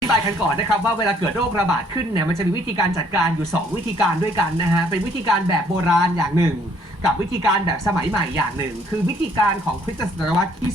อธิบายกันก่อนนะครับว่าเวลาเกิดโรคระบาดขึ้นเนี่ยมันจะมีวิธีการจัดการอยู่ 2 วิธีการด้วยกันนะฮะเป็นวิธีการแบบโบราณอย่างหนึ่ง กับวิธีการแบบสมัยใหม่อย่างหนึ่ง คือวิธีการของคริสตศตวรรษที่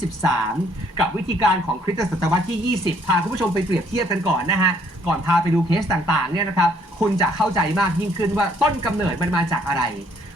13 กับวิธีการของคริสตศตวรรษที่ 20 พาคุณผู้ชมไปเปรียบเทียบกันก่อนนะฮะก่อนพาไปดูเคสต่างๆเนี่ยนะครับคุณจะเข้าใจมากยิ่งขึ้นว่าต้นกำเนิดมันมาจากอะไร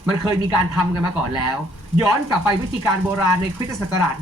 มันเคยมีการทำกันมาก่อนแล้ว ย้อนกลับไปวิธีการโบราณในคริสตศักราช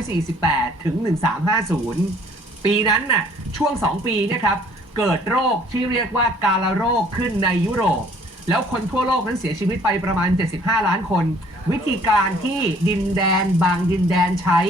1348 ถึง 1350 ปีนั้นน่ะช่วง 2 ปีเนะครับเกิดโรคที่เรียกว่ากาลาโรคขึ้นในยุโรป แล้วคนทั่วโลกนั้นเสียชีวิตไปประมาณ 75 ล้านคน วิธีการที่ดินแดนบางดินแดนใช้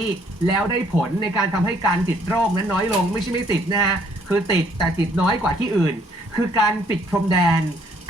แล้วได้ผลในการทำให้การติดโรคนั้นน้อยลงไม่ใช่ไม่ติดนะฮะคือติดแต่ติดน้อยกว่าที่อื่น คือการปิดพรมแดน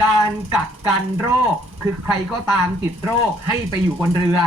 การกักกันโรค คือใครก็ตามติดโรคให้ไปอยู่บนเรือ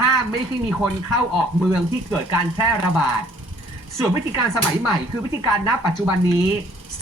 ห้ามไม่ให้มีคนเข้าออกเมืองที่เกิดการแพร่ระบาด ส่วนวิธีการสมัยใหม่ คือวิธีการณปัจจุบันนี้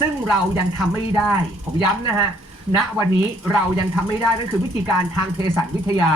ซึ่งเรายังทำไม่ได้ ผมย้ำนะฮะณวันนี้เรายังทำไม่ได้นั่นคือวิธีการทางเภสัชวิทยา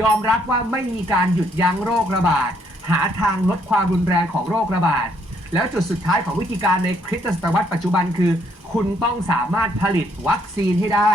ยอมรับว่าไม่มีการหยุดยั้งโรคระบาด หาทางลดความรุนแรงของโรคระบาด แล้วจุดสุดท้ายของวิธีการในคริสตศตวรรษปัจจุบันคือ คุณต้องสามารถผลิตวัคซีนให้ได้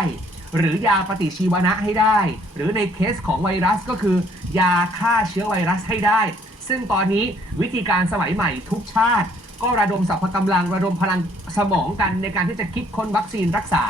หรือยาปฏิชีวนะให้ได้ หรือในเคสของไวรัสก็คือ ยาฆ่าเชื้อไวรัสให้ได้ ซึ่งตอนนี้วิธีการสมัยใหม่ทุกชาติ ก็ระดมสรรพกำลังระดมพลังสมองกันในการที่จะคิดค้นวัคซีนรักษา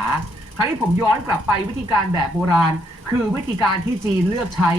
คราวนี้ผมย้อนกลับไปวิธีการแบบโบราณ คือวิธีการที่จีนเลือกใช้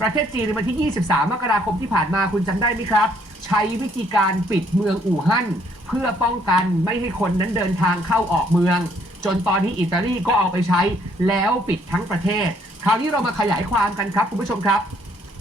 ประเทศจีนในวันที่ 23 มกราคมที่ผ่านมาคุณจำได้ไหมครับ ใช้วิธีการปิดเมืองอู่ฮั่นเพื่อป้องกันไม่ให้คนนั้นเดินทางเข้าออกเมือง จนตอนนี้อิตาลีก็เอาไปใช้แล้วปิดทั้งประเทศ คราวนี้เรามาขยายความกันครับคุณผู้ชมครับ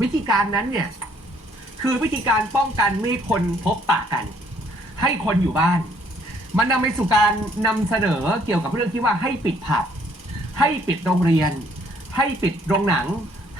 วิธีการนั้นเนี่ย คือวิธีการป้องกันไม่ให้คนพบปะกัน ให้คนอยู่บ้าน มันนำไปสู่การนำเสนอเกี่ยวกับเรื่องที่ว่าให้ปิดผับ ให้ปิดโรงเรียน ให้ปิดโรงหนัง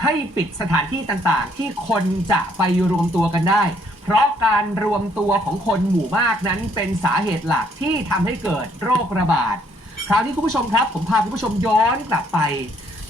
ให้ปิดสถานที่ต่างๆ ที่คนจะไปรวมตัวกันได้ เพราะการรวมตัวของคนหมู่มากนั้นเป็นสาเหตุหลักที่ทำให้เกิดโรคระบาดคราวนี้คุณผู้ชมครับ ผมพาคุณผู้ชมย้อนกลับไป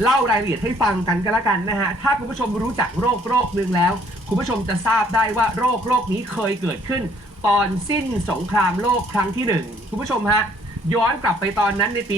เล่ารายละเอียดให้ฟังกันก็แล้วกันนะฮะถ้าคุณผู้ชมรู้จักโรคโรคหนึ่งแล้ว คุณผู้ชมจะทราบได้ว่าโรคโรคนี้เคยเกิดขึ้น ตอนสิ้นสงครามโลกครั้งที่หนึ่งคุณผู้ชมฮะย้อนกลับไปตอนนั้นในปี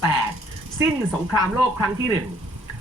1918 สิ้นสงครามโลกครั้งที่หนึ่ง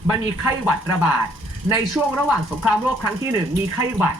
มันมีไข้หวัดระบาด ในช่วงระหว่างสงครามโลกครั้งที่หนึ่งมีไข้หวัด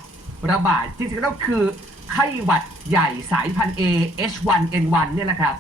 ระบาดจริงๆแล้วคือไข้หวัดใหญ่สายพันธุ์ A H1N1 เนี่ยแหละครับ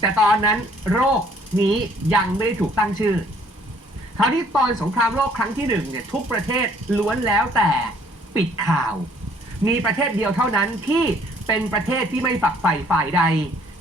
แต่ตอนนั้นโรคนี้ยังไม่ได้ถูกตั้งชื่อ คราวนี้ตอนสงครามโลกครั้งที่หนึ่งเนี่ยทุกประเทศล้วนแล้วแต่ปิดข่าว มีประเทศเดียวเท่านั้นที่เป็นประเทศที่ไม่ฝักใฝ่ฝ่ายใด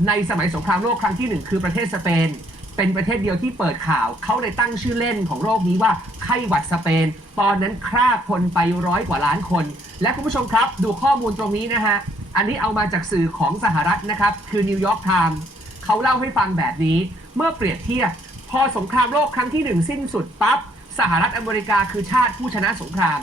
ในสมัยสงครามโลกครั้งที่หนึ่งคือประเทศสเปน เป็นประเทศเดียวที่เปิดข่าว เขาเลยตั้งชื่อเล่นของโรคนี้ว่าไข้หวัดสเปน ตอนนั้นฆ่าคนไปร้อยกว่าล้านคน และคุณผู้ชมครับ ดูข้อมูลตรงนี้นะฮะ อันนี้เอามาจากสื่อของสหรัฐนะครับ คือนิวยอร์กไทม์เขาเล่าให้ฟังแบบนี้ เมื่อเปรียบเทียบ พอสงครามโลกครั้งที่หนึ่งสิ้นสุดปั๊บสหรัฐอเมริกาคือชาติผู้ชนะสงคราม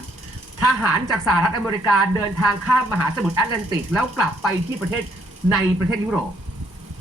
ทหารจากสหรัฐอเมริกาเดินทางข้ามมหาสมุทรแอตแลนติก แล้วกลับไปที่ประเทศในประเทศยุโรป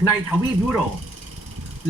ในทวีปยุโรป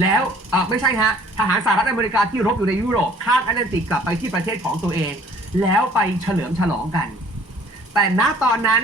แล้วไม่ใช่ฮะทหารสหรัฐอเมริกาที่รบอยู่ในยุโรปข้ามแอตแลนติกกลับไปที่ประเทศของตัวเอง แล้วไปเฉลิมฉลองกัน แต่ณตอนนั้น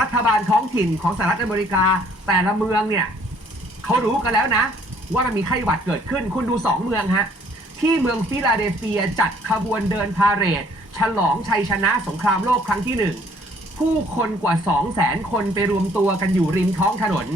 รัฐบาลท้องถิ่นของสหรัฐอเมริกาแต่ละเมืองเนี่ยเขารู้กันแล้วนะ ว่ามันมีไข้หวัดเกิดขึ้น คุณดู2เมืองฮะ ที่เมืองฟิลาเดลเฟียจัดขบวนเดินพาเหรด ฉลองชัยชนะสงครามโลกครั้งที่หนึ่งผู้คนกว่า 2 0 0แสนคนไปรวมตัวกันอยู่ริมท้องถนน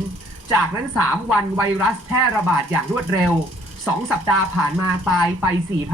จากนั้น 3 วันไวรัสแพร่ระบาดอย่างรวดเร็ว 2 สัปดาห์ผ่านมาตายไป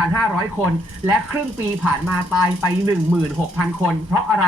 4,500 คน และครึ่งปีผ่านมาตายไป 16,000 คน เพราะอะไร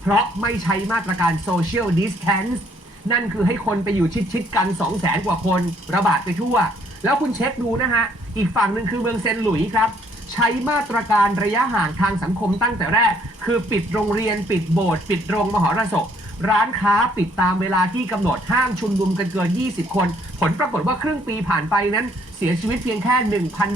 เพราะไม่ใช้มาตรการ social distance นั่ นั่นคือให้คนไปอยู่ชิดๆกัน2 0 0แสนกว่าคนระบาดไปทั่ว แล้วคุณเช็คดูนะฮะ อีกฝั่งหนึ่งคือเมืองเซนหลุยส์ครับ ใช้มาตรการระยะห่างทางสังคมตั้งแต่แรก คือปิดโรงเรียน ปิดโบสถ์ปิดโรงมหรสพร้านค้าปิดตามเวลาที่กำหนดห้ามชุมนุมกันเกิน 20 คน ผลปรากฏว่าครึ่งปีผ่านไปนั้นเสียชีวิตเพียงแค่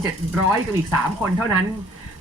1,700 กับอีก 3 คนเท่านั้น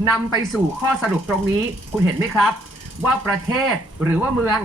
นำไปสู่ข้อสรุปตรงนี้ คุณเห็นไหมครับ ว่าประเทศหรือว่าเมือง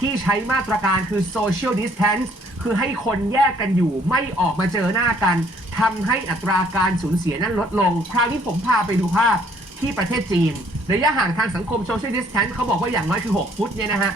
ที่ใช้มาตรการคือ social distance คือให้คนแยกกันอยู่ไม่ออกมาเจอหน้ากันทำให้อัตราการสูญเสียนั้นลดลง คราวนี้ผมพาไปดูภาพที่ประเทศจีน ระยะห่างทางสังคม social distance เขาบอกว่าอย่างน้อยคือ 6 ฟุตเนี่ยนะฮะ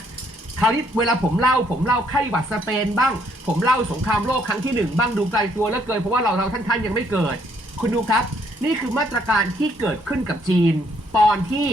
คราวนี้เวลาผมเล่าผมเล่าไข้หวัดสเปนบ้าง ผมเล่าสงครามโลกครั้งที่หนึ่งบ้างดูไกลตัวแล้วเกินเพราะว่าเราเราท่านท่านๆยังไม่เกิด คุณดูครับ นี่คือมาตรการที่เกิดขึ้นกับจีน ตอนที่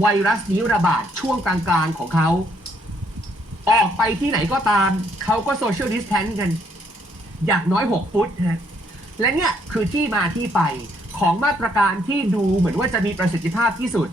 ไวรัสนี้ระบาดช่วงกลางๆของเขา ออกไปที่ไหนก็ตาม เขาก็โซเชียลดิสแทนกัน อย่างน้อย 6 ฟุตนะฮะและเนี่ยคือที่มาที่ไปของมาตรการที่ดูเหมือนว่าจะมีประสิทธิภาพที่สุด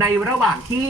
ในระหว่างที่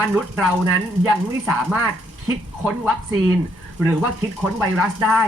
มนุษย์เรานั้นยังไม่สามารถคิดค้นวัคซีน หรือว่าคิดค้นไวรัสได้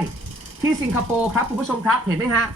ที่สิงคโปร์ครับคุณผู้ชมครับเห็นไหมฮะ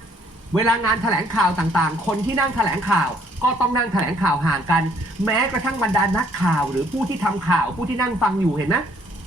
เวลางานแถลงข่าวต่างๆ คนที่นั่งแถลงข่าว ก็ต้องนั่งแถลงข่าวห่างกัน แม้กระทั่งบรรดานักข่าว หรือผู้ที่ทำข่าวผู้ที่นั่งฟังอยู่เห็นไหม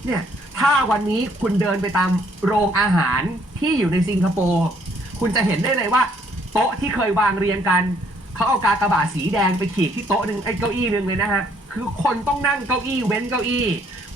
เนี่ยถ้าวันนี้คุณเดินไปตามโรงอาหารที่อยู่ในสิงคโปร์คุณจะเห็นได้เลยว่า โต๊ะที่เคยวางเรียงกันเขาเอากากบาทสีแดงไปขีดที่โต๊ะหนึ่งไอ้เก้าอี้หนึ่งเลยนะฮะคือคนต้องนั่งเก้าอี้เว้นเก้าอี้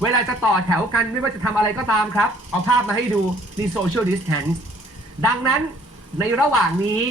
เวลาจะต่อแถวกันไม่ว่าจะทำอะไรก็ตามครับ เอาภาพมาให้ดูนี่ social distance ดังนั้นในระหว่างนี้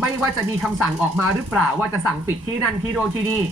ไม่ว่าจะมีคำสั่งออกมาหรือเปล่าว่าจะสั่งปิดที่นั่นที่โน่นที่นี่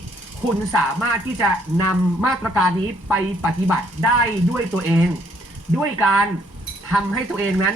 คุณสามารถที่จะนำมาตรการนี้ไปปฏิบัติได้ด้วยตัวเอง ด้วยการทำให้ตัวเองนั้น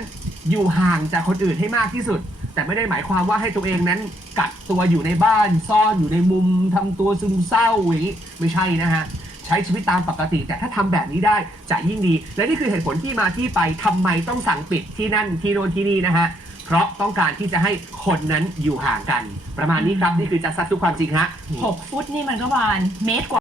อยู่ห่างจากคนอื่นให้มากที่สุด แต่ไม่ได้หมายความว่าให้ตัวเองนั้นกักตัวอยู่ในบ้านซ่อนอยู่ในมุมทำตัวซึมเศร้าอย่างนี้ไม่ใช่นะฮะใช้ชีวิตตามปกติ แต่ถ้าทำแบบนี้ได้จะยิ่งดี และนี่คือเหตุผลที่มาที่ไปทำไมต้องสั่งปิดที่นั่นที่โน่นที่นี่นะฮะ เพราะต้องการที่จะให้คนนั้นอยู่ห่างกัน ประมาณนี้ครับ นี่คือจัดสัดทุกความจริงฮะ หกฟุตนี่มันก็ประมาณเมตรกว่า